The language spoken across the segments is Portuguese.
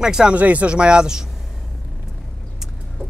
Como é que estamos aí, seus maiados?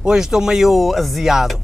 Hoje estou meio aziado.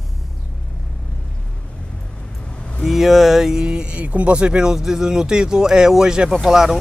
E, uh, e, e, como vocês viram no, título, é, hoje é para falar, um,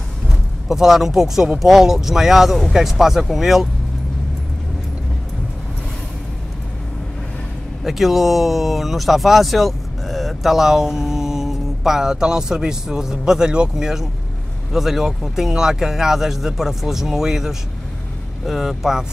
para falar um pouco sobre o Polo desmaiado, o que é que se passa com ele. Aquilo não está fácil, está lá um, pá, está lá um serviço de badalhoco mesmo, badalhoco, tem lá carregadas de parafusos moídos, uh, pá,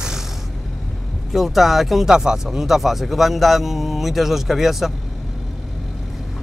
aquilo, está, aquilo não está fácil, não está fácil, aquilo vai-me dar muitas dores de cabeça.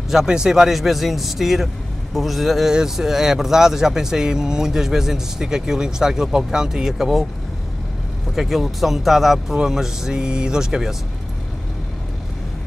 Já pensei várias vezes em desistir, é verdade, já pensei muitas vezes em desistir que aquilo, encostar aquilo para o canto e acabou, porque aquilo só me está a dar problemas e dores de cabeça.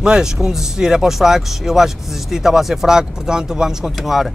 Mas, como desistir é para os fracos, eu acho que desistir estava a ser fraco, portanto vamos continuar.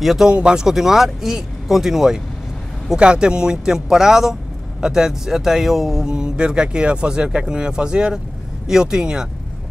E então vamos continuar e continuei. O carro teve muito tempo parado, até, até eu ver o que é que ia fazer, o que é que não ia fazer. E eu tinha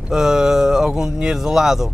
uh, algum dinheiro de lado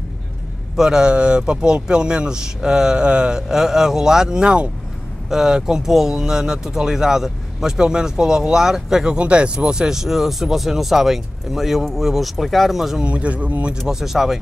para, para pô-lo pelo menos a, a, a, rolar, não uh, com pô-lo na, na, totalidade, mas pelo menos pô-lo a rolar. O que é que acontece? Vocês, se vocês não sabem, eu, eu vou explicar, mas muitos, muitos de vocês sabem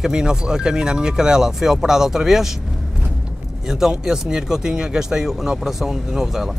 que a minha, que a, minha, a minha cadela foi operada outra vez, então esse dinheiro que eu tinha gastei na operação de novo dela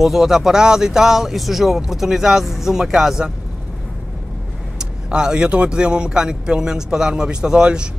voltou a estar parado e tal, e surgiu a oportunidade de uma casa. Ah, eu também pedi ao meu mecânico pelo menos para dar uma vista de olhos,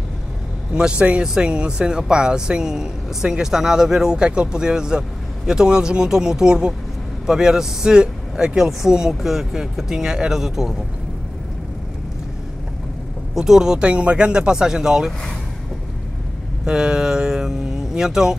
mas sem, sem, sem, opá, sem, sem gastar nada, a ver o que é que ele podia dizer. Então ele desmontou-me o turbo para ver se aquele fumo que, que, que tinha era do turbo. O turbo tem uma grande passagem de óleo. Uh, e então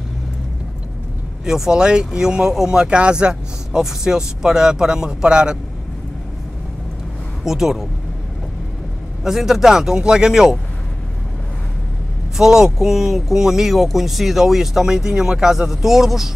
eu falei e uma, uma casa ofereceu-se para, para me reparar o turbo. Mas entretanto, um colega meu falou com, com um amigo ou conhecido ou isso, também tinha uma casa de turbos.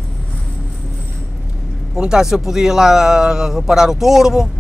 Perguntar se eu podia ir lá reparar o turbo,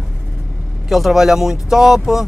que ele trabalha muito top,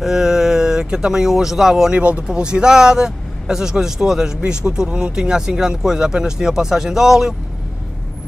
eh, que eu também o ajudava ao nível de publicidade essas coisas todas, visto que o turbo não tinha assim grande coisa, apenas tinha passagem de óleo,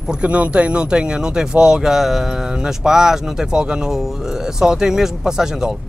porque não tem, não tem, não tem folga nas pás, não tem folga no. só tem mesmo passagem de óleo.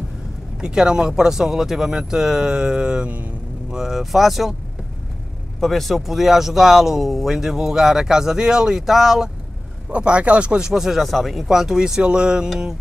E que era uma reparação relativamente uh, fácil, para ver se eu podia ajudá-lo em divulgar a casa dele e tal. Opa, aquelas coisas que vocês já sabem. Enquanto isso ele um,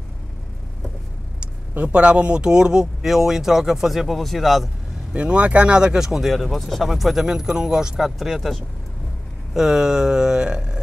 reparava-me o turbo, eu em troca fazia publicidade. Eu não há cá nada que esconder. Vocês sabem perfeitamente que eu não gosto de cá de tretas. Uh,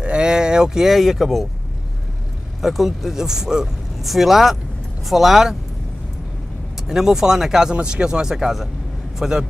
é, é, o que é e acabou. Fui lá falar. Ainda vou falar na casa, mas esqueçam essa casa. Foi da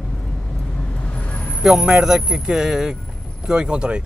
pior merda que, que, que eu encontrei.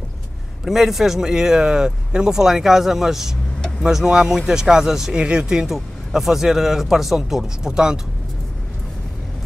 Primeiro fez-me. Uh, eu não vou falar em casa, mas, mas não há muitas casas em Rio Tinto a fazer a reparação de turbos. Portanto,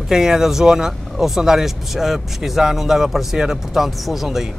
quem é da zona, ou se andarem a pesquisar, não deve aparecer, portanto fujam daí.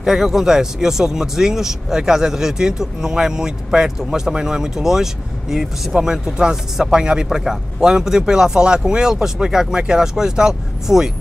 O que é que acontece? Eu sou de Matosinhos, a casa é de Rio Tinto, não é muito perto, mas também não é muito longe, e principalmente o trânsito que se apanha a vir para cá. O homem pediu para ir lá falar com ele, para explicar como é que eram as coisas e tal, fui.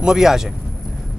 Uma viagem.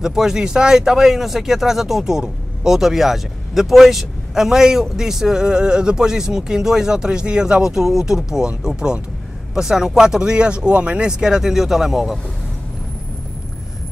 Depois disse, ai, está bem, não sei o que, atrasa-te um turno. Outra viagem. Depois, a meio, disse, eh, eh, depois disse-me que em dois ou três dias dava o turno, o pronto. Passaram 4 dias, o homem nem sequer atendeu o telemóvel.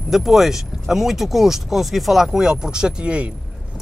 Depois, a muito custo, consegui falar com ele, porque chateei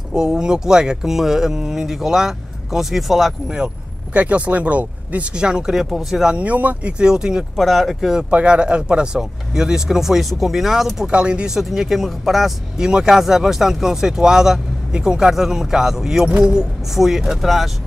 o, o meu colega que me, me indicou lá, consegui falar com ele. O que é que ele se lembrou? Disse que já não queria publicidade nenhuma e que eu tinha que, parar, que pagar a reparação. Eu disse que não foi isso combinado, porque além disso eu tinha que me reparasse e uma casa bastante conceituada e com cartas no mercado. E eu burro fui atrás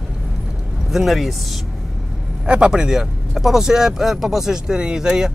de narices. É para aprender. É para, é, é para vocês terem ideia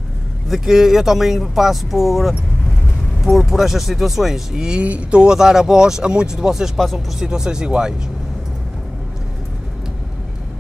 de que eu também passo por, por, por estas situações e estou a dar a voz a muitos de vocês que passam por situações iguais.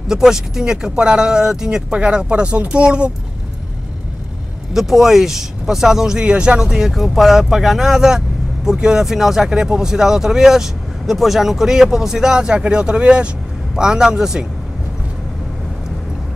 Depois que tinha que, reparar, tinha que pagar a reparação de turbo, depois, passados uns dias, já não tinha que pagar nada, porque eu afinal já queria publicidade outra vez, depois já não queria publicidade, já queria outra vez, andámos assim.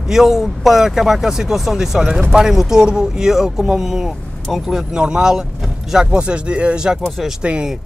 E eu, para acabar com a situação, disse: Olha, reparem-me o turbo, e eu, como um, um cliente normal, já que vocês, já que vocês têm,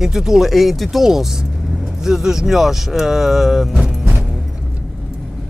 intitulam-se de, dos melhores uh,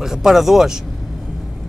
reparadores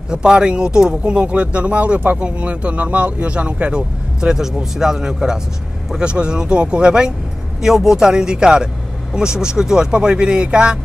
reparem o turbo como um colete normal, eu pago com um colete normal eu já não quero tretas de velocidade nem o caraças, porque as coisas não estão a correr bem e eu vou estar a indicar umas subscritores para virem cá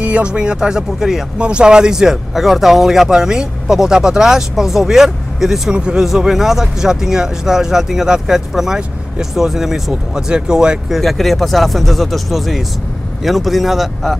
e eles vêm atrás da porcaria. Como eu estava a dizer, agora estavam a ligar para mim para voltar para trás, para resolver. Eu disse que eu não queria resolver nada, que já tinha, já, já tinha dado crédito para mais e as pessoas ainda me insultam, a dizer que eu é que já queria passar à frente das outras pessoas e isso. Eu não pedi nada a,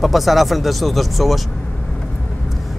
para passar à frente das outras pessoas,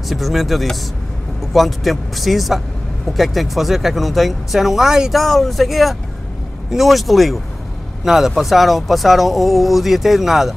simplesmente eu disse quanto tempo precisa, o que é que tem que fazer, o que é que não tem. Disseram, ai e tal, não sei o quê, e não hoje te ligo. Nada, passaram, passaram o, o dia inteiro, nada.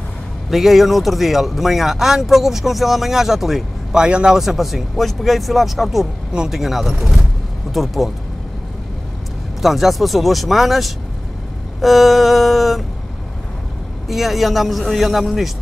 Liguei eu no outro dia, de manhã, ah, não te preocupes que no final da manhã já te ligo. Pá, e andava sempre assim. Hoje peguei e fui lá buscar o turbo, não tinha nada turbo, o turbo pronto. Portanto, já se passou duas semanas uh, e, e, andamos, e andamos nisto.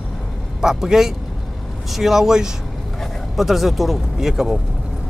Pá, peguei, cheguei lá hoje para trazer o turbo e acabou.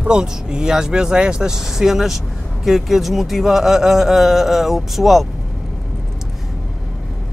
Prontos, e às vezes é estas cenas que, que desmotiva a, a, a, o pessoal.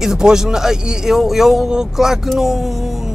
E depois eu, eu claro que não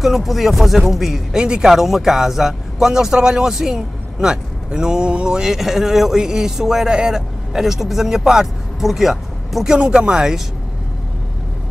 que eu não podia fazer um vídeo a indicar uma casa quando eles trabalham assim, não é? Eu não, eu, isso era, era, era estúpido da minha parte. Porquê? Porque eu nunca mais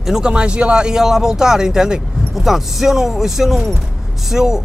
eu nunca mais ia lá, ia lá voltar, entendem? Portanto, se eu não. Se eu não. Se eu.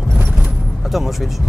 Até meus filhos.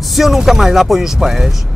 Se eu nunca mais lá ponho os pés,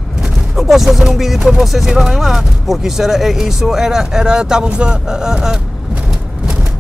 não posso fazer um vídeo para vocês irem lá, porque isso era, isso era, era estávamos a, a,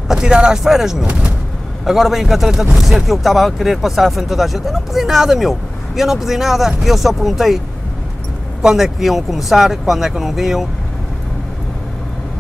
a, a tirar às feras, meu. Agora vem com a treta de dizer que eu estava a querer passar à frente de toda a gente. Eu não pedi nada, meu. Eu não pedi nada, eu só perguntei quando é que iam começar, quando é que não vinham,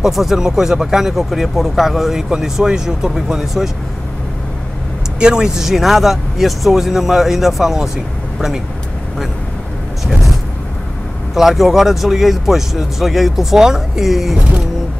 para fazer uma coisa bacana, que eu queria pôr o carro em condições e o turbo em condições. Eu não exigi nada e as pessoas ainda, ainda falam assim, para mim. Mano. Claro que eu agora desliguei depois, desliguei o telefone e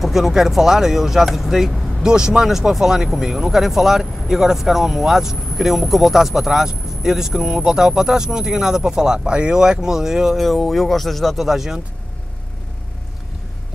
porque eu não quero falar, eu já dei duas semanas para falarem comigo, não querem falar e agora ficaram amoados, queriam que eu voltasse para trás. Eu disse que não voltava para trás, que não tinha nada para falar. Pá, eu, é como, eu, eu, eu gosto de ajudar toda a gente,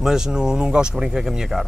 mas não, não gosto que brinquem com a minha cara.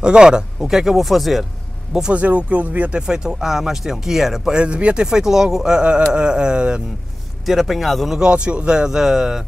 Agora, o que é que eu vou fazer? Vou fazer o que eu devia ter feito há mais tempo, que era, devia ter feito logo a, a, a, ter apanhado o negócio da, da,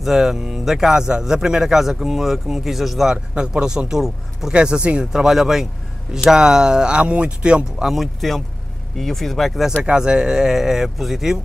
da, da, casa, da primeira casa que me, que me quis ajudar na reparação de turbo, porque essa sim trabalha bem já há muito tempo, há muito tempo, e o feedback dessa casa é, é, é positivo.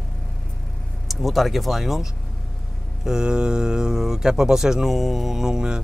Vou estar aqui a falar em nomes, uh, que é para vocês não, não,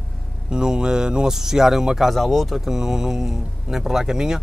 não, eh, não associarem uma casa à outra, que não, não nem para lá caminha.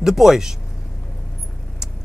Depois,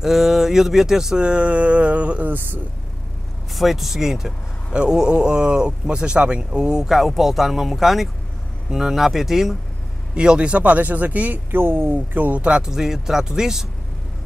uh, eu devia ter uh, feito o seguinte, o, o, como vocês sabem, o, o Paulo está numa mecânico, na, na AP Team, e ele disse, opá, deixas aqui que eu, que eu trato, de, trato disso,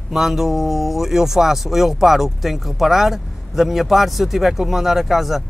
mando, eu faço, eu reparo o que tenho que reparar, da minha parte, se eu tiver que mandar a casa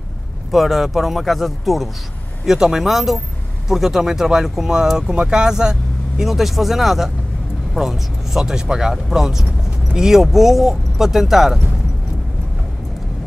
para, para uma casa de turbos, eu também mando, porque eu também trabalho com uma, com uma casa e não tens que fazer nada. Prontos, só tens que pagar, prontos. E eu burro para tentar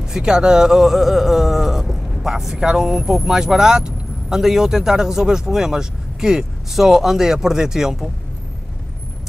ficar, uh, pá, ficar um pouco mais barato, andei eu a tentar resolver os problemas que só andei a perder tempo,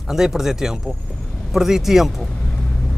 andei a perder tempo, perdi tempo,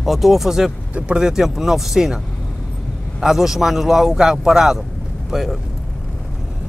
ou estou a fazer perder tempo na oficina, há duas semanas lá o carro parado,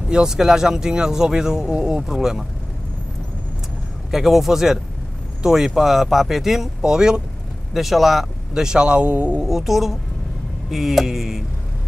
ele se calhar já me tinha resolvido o, o problema. O que é que eu vou fazer? Estou aí para, para a P-Team, para o Vilo, deixa lá, deixa lá o, o, o turbo e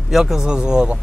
ele que resolva.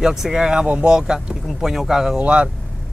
Ele que se agarra a bomboca e que me ponha o carro a rolar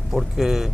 porque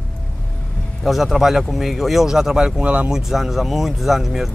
ele já trabalha comigo, eu já trabalho com ele há muitos anos, há muitos anos mesmo,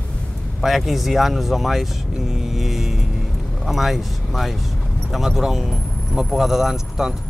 vai há 15 anos ou mais, e há mais, mais, já maturou um, uma porrada de anos, portanto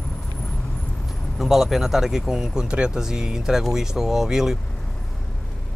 não vale a pena estar aqui com, com tretas e entrego isto ao Bílio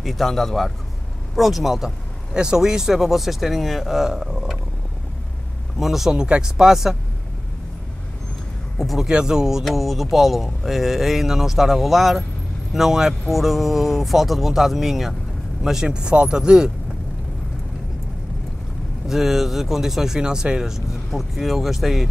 e está a andar de barco. Prontos malta, é só isso, é para vocês terem uh, uma noção do que é que se passa o porquê do, do, do polo eh, ainda não estar a rolar, não é por uh, falta de vontade minha, mas sim por falta de, de, de condições financeiras, de, porque eu gastei,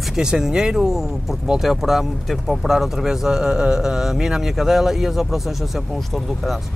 fiquei sem dinheiro porque voltei a operar, teve para operar outra vez a, a, a, a na minha cadela e as operações são sempre um estouro do caraço.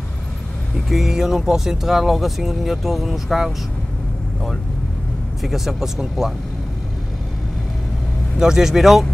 E que eu não posso enterrar logo assim o dinheiro todo nos carros. Olha, fica sempre para segundo plano. Nós dias virão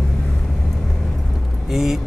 e,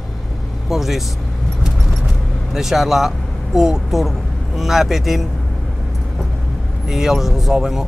como vos disse, deixar lá o turbo na AP Team e eles resolvem o,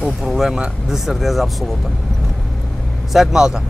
o problema de certeza absoluta. Certo, malta?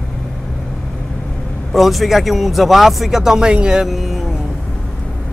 Pronto, fica aqui um desabafo, fica também hum,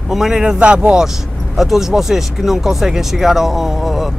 uma maneira de dar voz a todos vocês que não conseguem chegar ao, ao,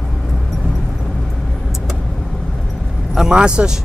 a massas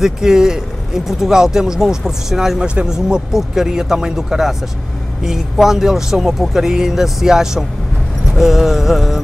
de que em Portugal temos bons profissionais, mas temos uma porcaria também do caraças. E quando eles são uma porcaria ainda se acham uh,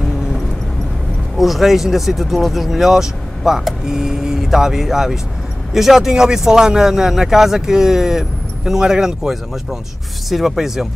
um, os reis, ainda se titulam dos melhores, pá, e está à vista. Eu já tinha ouvido falar na, na, na casa que, que, não era grande coisa, mas pronto, sirva para exemplo.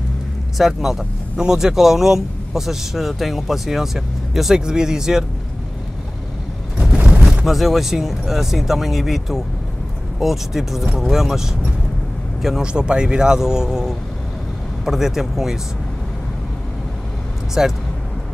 Certo, malta? Não vou dizer qual é o nome, vocês eh, tenham paciência. Eu sei que devia dizer, mas eu assim, assim também evito outros tipos de problemas que eu não estou para aí virado ou, perder tempo com isso. Certo?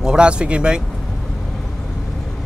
Um abraço, fiquem bem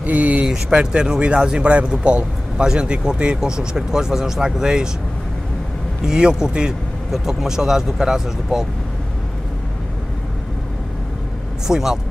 e espero ter novidades em breve do Polo para a gente ir curtir com os subscritores, fazer uns track days e eu curtir, que eu estou com umas saudades do caraças do Polo. Fui mal.